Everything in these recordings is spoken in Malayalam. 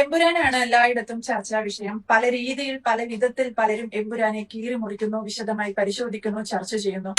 എമ്പുരാനാണ് എല്ലായിടത്തും ചർച്ചാ വിഷയം. പല രീതിയിൽ പല വിധത്തിൽ പലരും എമ്പുരാനെ കീറി മുറിക്കുന്നു വിശദമായി പരിശോധിക്കുന്നു ചർച്ച ചെയ്യുന്നു.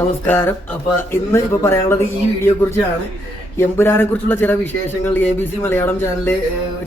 നമസ്കാരം. അപ്പൊ ഇന്ന് ഇപ്പൊ പറയാനുള്ളത് ഈ വീഡിയോ കുറിച്ചാണ്. എമ്പുരാനെ കുറിച്ചുള്ള ചില വിശേഷങ്ങൾ എ ബി സി മലയാളം ചാനലിൽ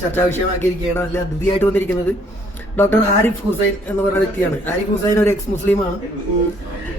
ചർച്ചാ വിഷയമാക്കിയിരിക്കുകയാണ്. അതിൽ അതിഥിയായിട്ട് വന്നിരിക്കുന്നത് ഡോക്ടർ ആരിഫ് ഹുസൈൻ എന്ന് പറയുന്ന വ്യക്തിയാണ്. ആരിഫ് ഹുസൈൻ ഒരു എക്സ് മുസ്ലിമാണ്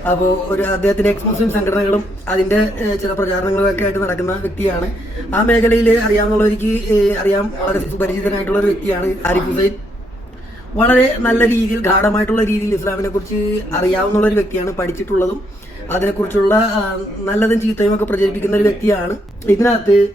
അപ്പോൾ ഒരു അദ്ദേഹത്തിന്റെ എക്സ് സംഘടനകളും അതിന്റെ ചില പ്രചാരണങ്ങളും ഒക്കെ ആയിട്ട് നടക്കുന്ന വ്യക്തിയാണ്. ആ മേഖലയിൽ അറിയാവുന്നവർക്ക് ഏഹ്, അറിയാം വളരെ സുപരിചിതനായിട്ടുള്ള ഒരു വ്യക്തിയാണ് ആരിഫ് ഹുസൈൻ. വളരെ നല്ല രീതിയിൽ ഗാഠമായിട്ടുള്ള രീതിയിൽ ഇസ്ലാമിനെ കുറിച്ച് അറിയാവുന്ന ഒരു വ്യക്തിയാണ് പഠിച്ചിട്ടുള്ളതും അതിനെക്കുറിച്ചുള്ള നല്ലതും ചീത്തയും ഒക്കെ പ്രചരിപ്പിക്കുന്ന ഒരു വ്യക്തിയാണ്. ഇതിനകത്ത്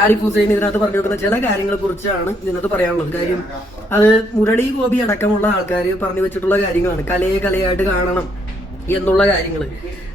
ആരിഫ് ഹുസൈൻ ഇതിനകത്ത് പറഞ്ഞു വെക്കുന്ന ചില കാര്യങ്ങളെ കുറിച്ചാണ് ഇതിനകത്ത് പറയാനുള്ളത്. കാര്യം അത് മുരളി ഗോപി അടക്കമുള്ള ആൾക്കാർ പറഞ്ഞു വെച്ചിട്ടുള്ള കാര്യങ്ങളാണ്. കലയെ കലയായിട്ട് കാണണം. എന്നുള്ള കാര്യങ്ങൾ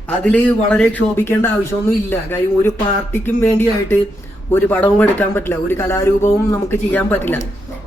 അതിൽ വളരെ ക്ഷോഭിക്കേണ്ട ആവശ്യമൊന്നും ഇല്ല. കാര്യം ഒരു പാർട്ടിക്കും വേണ്ടിയായിട്ട് ഒരു പടവും എടുക്കാൻ പറ്റില്ല. ഒരു കലാരൂപവും നമുക്ക് ചെയ്യാൻ പറ്റില്ല.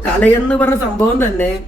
കലയെന്ന് പറഞ്ഞ സംഭവം തന്നെ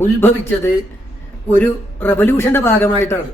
ഉത്ഭവിച്ചത് ഒരു റെവല്യൂഷന്റെ ഭാഗമായിട്ടാണ്.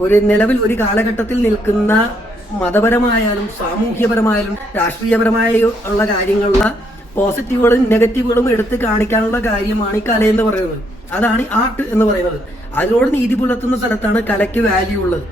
ഒരു നിലവിൽ ഒരു കാലഘട്ടത്തിൽ നിൽക്കുന്ന മതപരമായാലും സാമൂഹ്യപരമായാലും രാഷ്ട്രീയപരമായ ഉള്ള കാര്യങ്ങളുള്ള പോസിറ്റീവുകളും നെഗറ്റീവുകളും എടുത്ത് കാണിക്കാനുള്ള കാര്യമാണ് ഈ കല എന്ന് പറയുന്നത്. അതാണ് ആർട്ട് എന്ന് പറയുന്നത്. അതിനോട് നീതി പുലർത്തുന്ന സ്ഥലത്താണ് കലയ്ക്ക് വാല്യൂ ഉള്ളത്.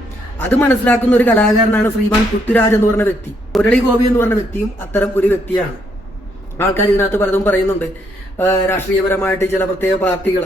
അത് മനസ്സിലാക്കുന്ന ഒരു കലാകാരനാണ് ശ്രീമാൻ പൃഥ്വിരാജ് എന്ന് പറഞ്ഞ വ്യക്തി. മുരളി ഗോപി എന്ന് പറഞ്ഞ വ്യക്തിയും അത്തരം ഒരു വ്യക്തിയാണ്. ആൾക്കാർ ഇതിനകത്ത് പലതും പറയുന്നുണ്ട്. രാഷ്ട്രീയപരമായിട്ട് ചില പ്രത്യേക പാർട്ടികൾ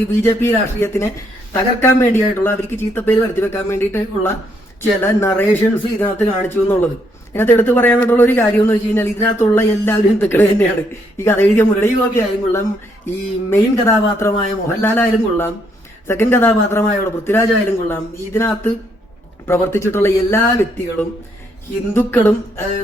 ഈ ബി ജെ പി രാഷ്ട്രീയത്തിനെ തകർക്കാൻ വേണ്ടിയായിട്ടുള്ള അവർക്ക് ചീത്തപ്പേര് വരുത്തി വെക്കാൻ വേണ്ടിയിട്ടുള്ള ചില നറേഷൻസ് ഇതിനകത്ത് കാണിച്ചു എന്നുള്ളത്. ഇതിനകത്ത് എടുത്തു പറയാനായിട്ടുള്ള ഒരു കാര്യം എന്ന് വെച്ച് കഴിഞ്ഞാൽ ഇതിനകത്തുള്ള എല്ലാവരും ഹിന്ദുക്കൾ തന്നെയാണ്. ഈ കഥ എഴുതിയ മുരളി ഗോപി ആയാലും കൊള്ളാം. ഈ മെയിൻ കഥാപാത്രമായ മോഹൻലാലായാലും കൊള്ളാം. സെക്കൻഡ് കഥാപാത്രമായുള്ള പൃഥ്വിരാജായാലും കൊള്ളാം. ഇതിനകത്ത് പ്രവർത്തിച്ചിട്ടുള്ള എല്ലാ വ്യക്തികളും ഹിന്ദുക്കളും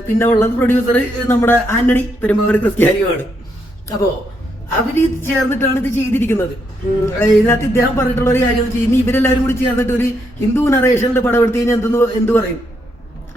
പിന്നെ ഉള്ളത് പ്രൊഡ്യൂസർ നമ്മുടെ ആന്റണി പെരുമ്പാവൂർ ക്രിസ്ത്യാനിയുമാണ്. അപ്പോ അവർ ചേർന്നിട്ടാണ് ഇത് ചെയ്തിരിക്കുന്നത്. ഇതിനകത്ത് ഇദ്ദേഹം പറഞ്ഞിട്ടുള്ള ഒരു കാര്യം ഇനി ഇവരെല്ലാവരും കൂടി ചേർന്നിട്ട് ഒരു ഹിന്ദു നറേഷനിൽ പടം എടുത്തു കഴിഞ്ഞാൽ എന്തെന്ന് എന്ത് പറയും?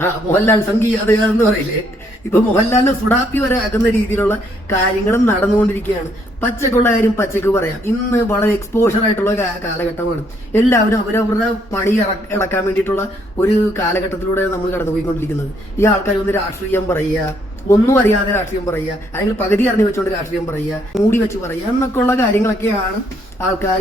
ആ മോഹൻലാൽ സംഗീ അത് എന്ന് പറയില്ലേ? ഇപ്പൊ മോഹൻലാലിനെ സുഡാപ്പി വരെ ആക്കുന്ന രീതിയിലുള്ള കാര്യങ്ങളും നടന്നുകൊണ്ടിരിക്കുകയാണ്. പച്ചക്കുള്ള കാര്യം പച്ചക്ക് പറയാം. ഇന്ന് വളരെ എക്സ്പോഷർ ആയിട്ടുള്ള കാലഘട്ടമാണ്. എല്ലാവരും അവരവരുടെ പണി ഇളക്കാൻ വേണ്ടിയിട്ടുള്ള ഒരു കാലഘട്ടത്തിലൂടെ നമ്മൾ കടന്നുപോയിക്കൊണ്ടിരിക്കുന്നത്. ഈ ആൾക്കാർ ഒന്ന് രാഷ്ട്രീയം പറയുക ഒന്നും അറിയാതെ രാഷ്ട്രീയം പറയുക അല്ലെങ്കിൽ പകുതി അറിഞ്ഞു വെച്ചുകൊണ്ട് രാഷ്ട്രീയം പറയുക മൂടി വെച്ച് പറയുക എന്നൊക്കെയുള്ള കാര്യങ്ങളൊക്കെയാണ് ആൾക്കാർ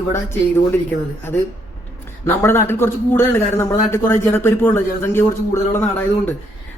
ഇവിടെ ചെയ്തുകൊണ്ടിരിക്കുന്നത്. അത് നമ്മുടെ നാട്ടിൽ കുറച്ച് കൂടുതലുണ്ട്. കാരണം നമ്മുടെ നാട്ടിൽ കുറേ ജനപ്പെരുപ്പമുണ്ട്. ജനസംഖ്യ കുറച്ച് കൂടുതലുള്ള നാടായതുകൊണ്ട്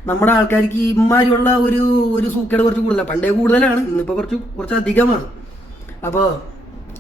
നമ്മുടെ ആൾക്കാർക്ക് ഇമാരിയുള്ള ഒരു ഒരു സൂക്കേട് കുറച്ച് കൂടുതലാണ് പണ്ടേ കൂടുതലാണ് ഇന്നിപ്പോ കുറച്ച് കുറച്ച് അധികമാണ് അപ്പോൾ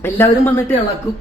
എല്ലാവരും വന്നിട്ട് ഇളക്കും.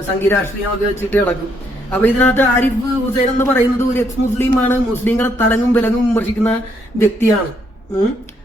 സംഘീയ രാഷ്ട്രീയമൊക്കെ വെച്ചിട്ട് ഇളക്കും. അപ്പൊ ഇതിനകത്ത് ആരിഫ് ഹുസൈൻ എന്ന് പറയുന്നത് ഒരു എക്സ് മുസ്ലിമാണ് മുസ്ലിങ്ങളെ തലങ്ങും വിലങ്ങും വിമർശിക്കുന്ന വ്യക്തിയാണ്.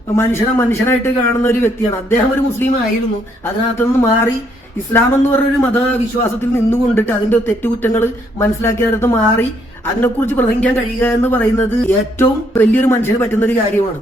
മനുഷ്യനെ മനുഷ്യനായിട്ട് കാണുന്ന ഒരു വ്യക്തിയാണ്. അദ്ദേഹം ഒരു മുസ്ലിം ആയിരുന്നു. അതിനകത്ത് നിന്ന് മാറി ഇസ്ലാം എന്ന് പറഞ്ഞൊരു മതവിശ്വാസത്തിൽ നിന്നുകൊണ്ടിട്ട് അതിന്റെ തെറ്റുകുറ്റങ്ങൾ മനസ്സിലാക്കിയടത്ത് മാറി അതിനെക്കുറിച്ച് പ്രസംഗിക്കാൻ കഴിയുക എന്ന് പറയുന്നത് ഏറ്റവും വലിയൊരു മനുഷ്യന് പറ്റുന്ന ഒരു കാര്യമാണ്.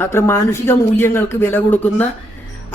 അത്ര മാനുഷിക മൂല്യങ്ങൾക്ക് വില കൊടുക്കുന്ന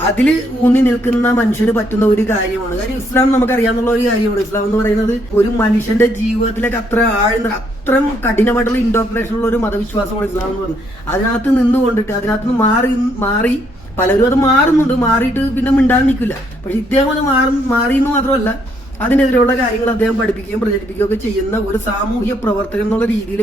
അതിൽ ഊന്നി നിൽക്കുന്ന മനുഷ്യന് പറ്റുന്ന ഒരു കാര്യമാണ്. കാര്യം ഇസ്ലാം നമുക്കറിയാവുന്ന ഒരു കാര്യമാണ്. ഇസ്ലാം എന്ന് പറയുന്നത് ഒരു മനുഷ്യന്റെ ജീവിതത്തിലേക്ക് അത്ര ആഴ്ന്ന അത്രയും കഠിനമായിട്ടുള്ള ഇൻഡോക്ട്രേഷൻ ഉള്ള ഒരു മതവിശ്വാസമാണ് ഇസ്ലാം എന്ന് പറയുന്നത്. അതിനകത്ത് നിന്നുകൊണ്ടിട്ട് അതിനകത്ത് നിന്ന് മാറി മാറി പലരും അത് മാറുന്നുണ്ട്. മാറിയിട്ട് പിന്നെ മിണ്ടാൻ നിൽക്കില്ല. പക്ഷെ ഇദ്ദേഹം അത് മാറും മാറി എന്ന് മാത്രമല്ല അതിനെതിരെയുള്ള കാര്യങ്ങൾ അദ്ദേഹം പഠിപ്പിക്കുകയും പ്രചരിപ്പിക്കുകയും ഒക്കെ ചെയ്യുന്ന ഒരു സാമൂഹ്യ പ്രവർത്തകൻ എന്നുള്ള രീതിയിൽ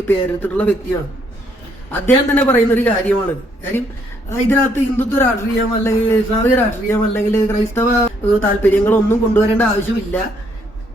പേരെടുത്തിട്ടുള്ള വ്യക്തിയാണ്. അദ്ദേഹം തന്നെ പറയുന്ന ഒരു കാര്യമാണ് കാര്യം ഇതിനകത്ത് ഹിന്ദുത്വ രാഷ്ട്രീയം അല്ലെങ്കിൽ ഇസ്ലാമിക രാഷ്ട്രീയം അല്ലെങ്കിൽ ക്രൈസ്തവ താല്പര്യങ്ങളൊന്നും കൊണ്ടുവരേണ്ട ആവശ്യമില്ല.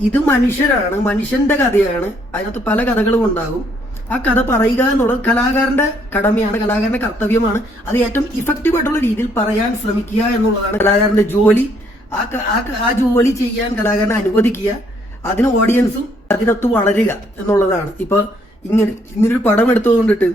ഇത് മനുഷ്യരാണ് മനുഷ്യന്റെ കഥയാണ്. അതിനകത്ത് പല കഥകളും ഉണ്ടാകും. ആ കഥ പറയുക എന്നുള്ളത് കലാകാരന്റെ കടമയാണ് കലാകാരന്റെ കർത്തവ്യമാണ്. അത് ഏറ്റവും ഇഫക്റ്റീവ് ആയിട്ടുള്ള രീതിയിൽ പറയാൻ ശ്രമിക്കുക എന്നുള്ളതാണ് കലാകാരന്റെ ജോലി. ആ ആ ജോലി ചെയ്യാൻ കലാകാരനെ അനുവദിക്കുക. അതിന് ഓഡിയൻസും അതിനകത്ത് വളരുക എന്നുള്ളതാണ്. ഇപ്പൊ ഇങ്ങനെ ഇങ്ങനൊരു പടം എടുത്തുകൊണ്ടിട്ട്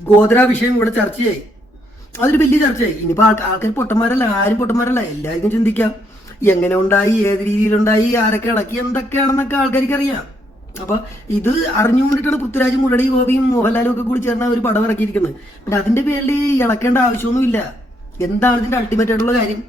ഗോദ്ര വിഷയം ഇവിടെ ചർച്ചയായി. അതൊരു വലിയ ചർച്ചയായി. ഇനിയിപ്പോ ആൾക്കാർ ആൾക്കാർ പൊട്ടന്മാരല്ല ആരും പൊട്ടന്മാരല്ല. എല്ലാവർക്കും ചിന്തിക്കാം. എങ്ങനെ ഉണ്ടായി ഏത് രീതിയിലുണ്ടായി ആരൊക്കെ ഇളക്കി എന്തൊക്കെയാണെന്നൊക്കെ ആൾക്കാർക്ക് അറിയാം അപ്പൊ ഇത് അറിഞ്ഞുകൊണ്ടിട്ടാണ് പൃഥ്വിരാജ് മുരളി ഗോപിയും മോഹൻലാലും ഒക്കെ കൂടി ചേർന്ന ഒരു പടം ഇറക്കിയിരിക്കുന്നത്. പിന്നെ അതിന്റെ പേരിൽ ഇളക്കേണ്ട ആവശ്യമൊന്നുമില്ല. എന്താണ് ഇതിന്റെ അൾട്ടിമേറ്റ് ആയിട്ടുള്ള കാര്യം?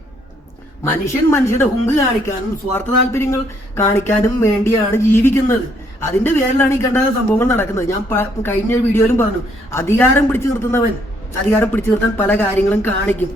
മനുഷ്യൻ മനുഷ്യന്റെ ഹുങ്ക് കാണിക്കാനും സ്വാർത്ഥ താല്പര്യങ്ങൾ കാണിക്കാനും വേണ്ടിയാണ് ജീവിക്കുന്നത്. അതിന്റെ പേരിലാണ് ഈ കണ്ട സംഭവങ്ങൾ നടക്കുന്നത്. ഞാൻ കഴിഞ്ഞ വീഡിയോയിലും പറഞ്ഞു അധികാരം പിടിച്ചു നിർത്തുന്നവൻ അധികാരം പിടിച്ചു നിർത്താൻ പല കാര്യങ്ങളും കാണിക്കും.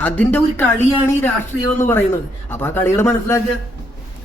അതിന്റെ ഒരു കളിയാണ് ഈ രാഷ്ട്രീയം എന്ന് പറയുന്നത്. അപ്പൊ ആ കളികൾ മനസ്സിലാക്കുക.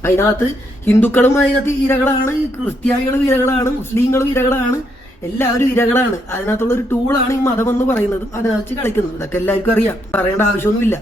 അതിനകത്ത് ഹിന്ദുക്കളും അതിനകത്ത് ഇരകളാണ് ക്രിസ്ത്യാനികളും ഇരകളാണ് മുസ്ലിങ്ങളും ഇരകളാണ് എല്ലാവരും ഇരകളാണ്. അതിനകത്തുള്ള ഒരു ടൂളാണ് ഈ മതം എന്ന് പറയുന്നത്. അതിനകത്ത് കളിക്കുന്നത്. ഇതൊക്കെ എല്ലാവർക്കും അറിയാം. പറയേണ്ട ആവശ്യമൊന്നുമില്ല.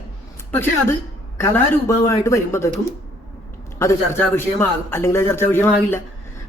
പക്ഷെ അത് കലാരൂപമായിട്ട് വരുമ്പോഴത്തേക്കും അത് ചർച്ചാ വിഷയമാകും. അല്ലെങ്കിൽ അത് ചർച്ചാ വിഷയമാകില്ല.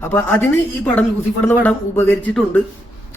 അപ്പൊ അതിന് ഈ പടം ലൂസിഫർ എന്ന പടം ഉപകരിച്ചിട്ടുണ്ട്.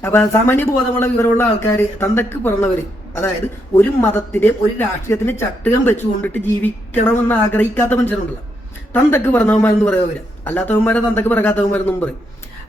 അപ്പൊ സാമാന്യ ബോധമുള്ള വിവരമുള്ള ആൾക്കാർ തന്തക്ക് പിറന്നവര് അതായത് ഒരു മതത്തിന്റെ ഒരു രാഷ്ട്രീയത്തിന്റെ ചട്ടുകം വെച്ചുകൊണ്ടിട്ട് ജീവിക്കണമെന്ന് ആഗ്രഹിക്കാത്ത മനുഷ്യരുണ്ടല്ലോ. തന്തക്ക് പറഞ്ഞവന്മാരെന്ന് പറയാവില്ല അല്ലാത്തവന്മാരെ തന്തക്ക് പറക്കാത്തവന്മാരെന്നും പറയും.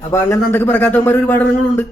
അപ്പൊ അങ്ങനെ തന്തക്ക് പറക്കാത്തവന്മാർ ഒരുപാട് എണ്ണങ്ങളുണ്ട്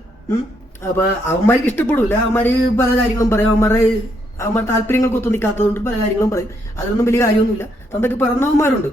അപ്പോൾ അപ്പൊ അവന്മാർക്ക് ഇഷ്ടപ്പെടില്ല അവന്മാര് പല കാര്യങ്ങളും പറയും. അവന്മാരെ അവന്മാർ താല്പര്യങ്ങൾക്ക് ഒത്തു നിൽക്കാത്തതുകൊണ്ട് പല കാര്യങ്ങളും പറയും. അതിലൊന്നും വലിയ കാര്യമൊന്നുമില്ല. തന്തക്ക് പറഞ്ഞവന്മാരുണ്ട്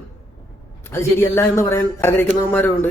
അത് ശരിയല്ല എന്ന് പറയാൻ ആഗ്രഹിക്കുന്നവന്മാരുണ്ട്.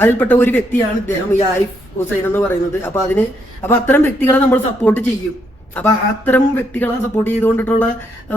അതിൽപ്പെട്ട ഒരു വ്യക്തിയാണ് ഇദ്ദേഹം ഈ ആരിഫ് ഹുസൈൻ എന്ന് പറയുന്നത്. അപ്പൊ അതിന് അപ്പൊ അത്തരം വ്യക്തികളെ നമ്മൾ സപ്പോർട്ട് ചെയ്യും. അപ്പൊ അത്തരം വ്യക്തികളെ സപ്പോർട്ട് ചെയ്തുകൊണ്ടിട്ടുള്ള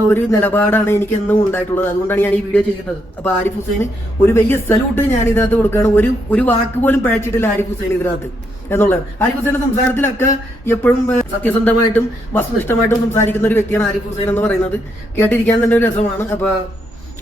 ഒരു നിലപാടാണ് എനിക്ക് എന്നും ഉണ്ടായിട്ടുള്ളത്. അതുകൊണ്ടാണ് ഞാൻ ഈ വീഡിയോ ചെയ്യുന്നത്. അപ്പൊ ആരിഫ് ഹുസൈന് ഒരു വലിയ സല്യൂട്ട് ഞാൻ ഇതിനകത്ത് കൊടുക്കുകയാണ്. ഒരു ഒരു വാക്ക് പോലും പഴച്ചിട്ടില്ല ആരിഫ് ഹുസൈൻ ഇതിനകത്ത് എന്നുള്ളത് ആരിഫ് ഹുസൈന്റെ സംസാരത്തിലൊക്കെ എപ്പോഴും സത്യസന്ധമായിട്ടും വസ്തുനിഷ്ഠമായിട്ടും സംസാരിക്കുന്ന ഒരു വ്യക്തിയാണ് ആരിഫ് ഹുസൈൻ എന്ന് പറയുന്നത്. കേട്ടിരിക്കാൻ തന്നെ ഒരു രസമാണ്. അപ്പൊ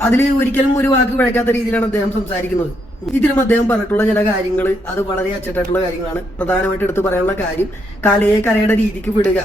അതിൽ ഒരിക്കലും ഒരു വാക്ക് പഴക്കാത്ത രീതിയിലാണ് അദ്ദേഹം സംസാരിക്കുന്നത്. ഇതിലും അദ്ദേഹം പറഞ്ഞിട്ടുള്ള ചില കാര്യങ്ങൾ അത് വളരെ അച്ചട്ടായിട്ടുള്ള കാര്യങ്ങളാണ്. പ്രധാനമായിട്ട് എടുത്ത് പറയാനുള്ള കാര്യം കലയെ കലയുടെ രീതിക്ക് വിടുക.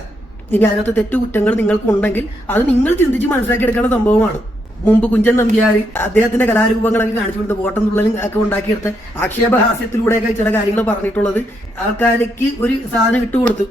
ഇനി അതിനകത്ത് തെറ്റുകുറ്റങ്ങൾ നിങ്ങൾക്കുണ്ടെങ്കിൽ അത് നിങ്ങൾ ചിന്തിച്ച് മനസ്സിലാക്കി എടുക്കേണ്ട സംഭവമാണ്. മുമ്പ് കുഞ്ചൻ നമ്പ്യാർ അദ്ദേഹത്തിന്റെ കലാരൂപങ്ങളൊക്കെ കാണിച്ചുകൊണ്ട് ഓട്ടം തുള്ളലും ഒക്കെ ഉണ്ടാക്കിയെടുത്ത ആക്ഷേപഹാസ്യത്തിലൂടെയൊക്കെ ചില കാര്യങ്ങൾ പറഞ്ഞിട്ടുള്ളത് ആൾക്കാർക്ക് ഒരു സാധനം ഇട്ടുകൊടുത്തു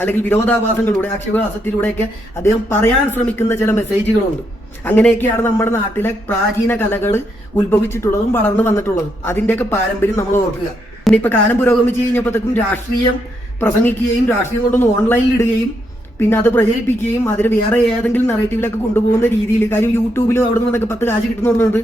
അല്ലെങ്കിൽ വിരോധാഭാസങ്ങളിലൂടെ ആക്ഷേപഹാസ്യത്തിലൂടെയൊക്കെ അദ്ദേഹം പറയാൻ ശ്രമിക്കുന്ന ചില മെസ്സേജുകളുണ്ട്. അങ്ങനെയൊക്കെയാണ് നമ്മുടെ നാട്ടിലെ പ്രാചീന കലകൾ ഉത്ഭവിച്ചിട്ടുള്ളതും വളർന്നു വന്നിട്ടുള്ളതും. അതിന്റെയൊക്കെ പാരമ്പര്യം നമ്മൾ ഓർക്കുക. പിന്നെ ഇപ്പൊ കാലം പുരോഗമിച്ച് കഴിഞ്ഞപ്പോഴത്തേക്കും രാഷ്ട്രീയം പ്രസംഗിക്കുകയും രാഷ്ട്രീയം കൊണ്ടൊന്ന് ഓൺലൈനിൽ ഇടുകയും പിന്നെ അത് പ്രചരിപ്പിക്കുകയും അതിന് വേറെ ഏതെങ്കിലും നറേറ്റീവിലൊക്കെ കൊണ്ടുപോകുന്ന രീതിയിൽ കാര്യം യൂട്യൂബിലും അവിടെ നിന്നൊക്കെ പത്ത് കാശ് കിട്ടുന്നുള്ളത്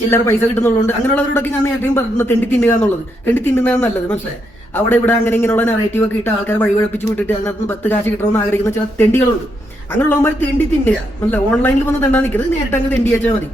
ചില്ലറ പൈസ കിട്ടുന്നുള്ളതുകൊണ്ട് അങ്ങനെയുള്ളവരോടൊക്കെ ഞാൻ നേരത്തെയും പറഞ്ഞത് തെണ്ടി തിന്നുക എന്നുള്ളത്. തെണ്ടി തിന്നുന്നതാണ് നല്ലത് മനസ്സിലായി? അവിടെ ഇവിടെ അങ്ങനെ ഇങ്ങനെയുള്ള നറേറ്റീവ് ഒക്കെ ഇട്ട് ആൾക്കാരെ വഴിവഴപ്പിച്ച് വിട്ടിട്ട് അതിനകത്ത് നിന്ന് പത്ത് കാശ് കിട്ടണമെന്ന് ആഗ്രഹിക്കുന്ന ചില തെണ്ടികളുണ്ട്. അങ്ങനെയുള്ളവന്മാർ തെണ്ടി തിന്നുക മനസ്സിലായി? ഓൺലൈനിൽ വന്ന് തെണ്ടാൻ നിൽക്കരുത് നേരിട്ട് അങ്ങ് തെണ്ടി വെച്ചാൽ മതി.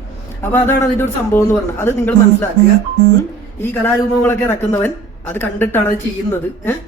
അപ്പൊ അതാണ് അതിന്റെ ഒരു സംഭവം എന്ന് പറഞ്ഞത്. അത് നിങ്ങൾ മനസ്സിലാക്കുക. ഈ കലാരൂപങ്ങളൊക്കെ ഇറക്കുന്നവൻ അത് കണ്ടിട്ടാണ് അത് ചെയ്യുന്നത്. ഏഹ്?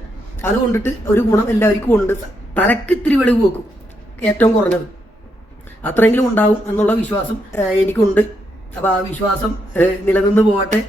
അത് കൊണ്ടിട്ട് ഒരു ഗുണം എല്ലാവർക്കും ഉണ്ട്. തലക്ക് ഇത്തിരി വെളിവ് വെക്കും. ഏറ്റവും കുറഞ്ഞത്. അത്രയെങ്കിലും ഉണ്ടാവും എന്നുള്ള വിശ്വാസം എനിക്കുണ്ട്. അപ്പൊ ആ വിശ്വാസം നിലനിന്ന് പോകട്ടെ.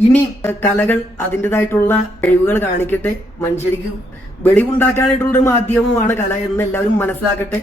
ഇനി കലകൾ അതിന്റെതായിട്ടുള്ള കഴിവുകൾ കാണിക്കട്ടെ. മനുഷ്യർക്ക് വെളിവുണ്ടാക്കാനായിട്ടുള്ളൊരു മാധ്യമമാണ് കല എന്ന് എല്ലാവരും മനസ്സിലാക്കട്ടെ.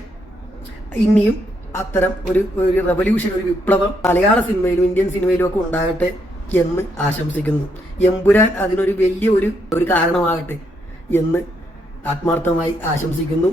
ഇനിയും അത്തരം ഒരു ഒരു റെവല്യൂഷൻ ഒരു വിപ്ലവം മലയാള സിനിമയിലും ഇന്ത്യൻ സിനിമയിലും ഒക്കെ ഉണ്ടാകട്ടെ എന്ന് ആശംസിക്കുന്നു. എമ്പുരാൻ അതിനൊരു വലിയ ഒരു ഒരു കാരണമാകട്ടെ എന്ന് ആത്മാർത്ഥമായി ആശംസിക്കുന്നു.